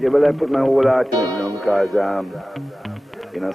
Yeah, well, I put my whole heart in it, you know, because, um, you know,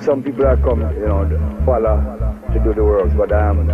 some people are come, you know, follow to do the works, but um,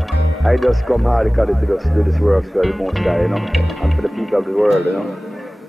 I just come hard because to just do this works for the most guy, you know, and for the people of the world, you know.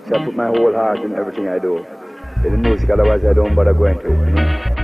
So I put my whole heart in everything I do. In the music, otherwise I don't bother going to it, you know.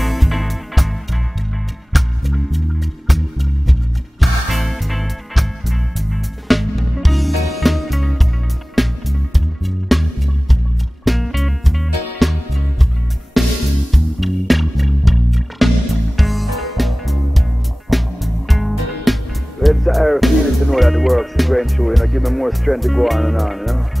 You know, give me more strength to go on and on, you know.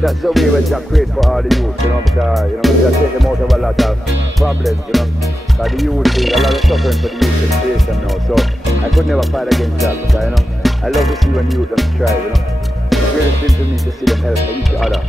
That's the way we just create for all the youth, you know, because, you know, we just take them out of a lot of problems, you know. Because the youth, is a lot of suffering for the youth situation now, so I could never fight against that, because, you know, I love to see when youth them try, you know. The greatest thing to me is to see them help each other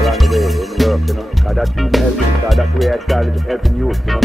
along the way in work, you know, because that's me helping, because that's where I started helping youth, you know.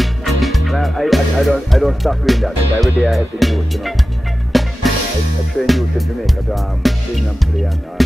And I, I, I, don't, I don't stop doing that, because every day I help the youth, you know. I, I train youth in Jamaica to um, sing and play and uh, you know,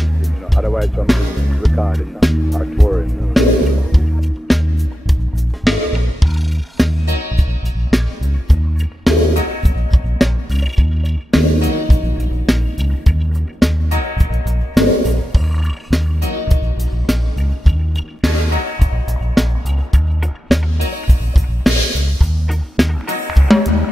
otherwise something recording or touring. You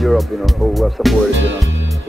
Europe, you know, who have supported, you know,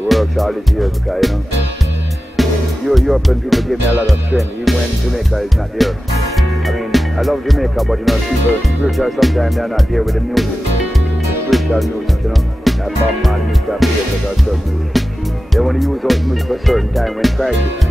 the all these years, because, you know, Eu- European people give me a lot of strength, even when Jamaica is not there. I mean, I love Jamaica, but, you know, people, spiritual, sometimes they're not there with the music, the spiritual music, you know, that Bob Marley. Peter, that sort of music. They want to use those music for a certain time when it's crisis.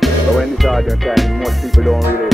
But when it's hard time, most people don't really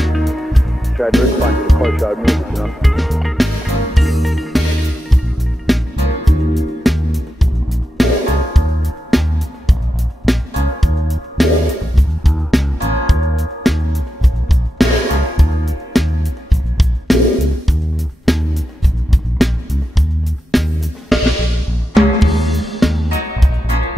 try to respond to the cultural music, you know.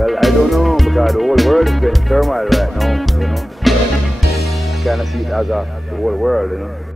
Well, I don't know because the whole world is in turmoil right now, you know. I kind of see it as a whole world, you know.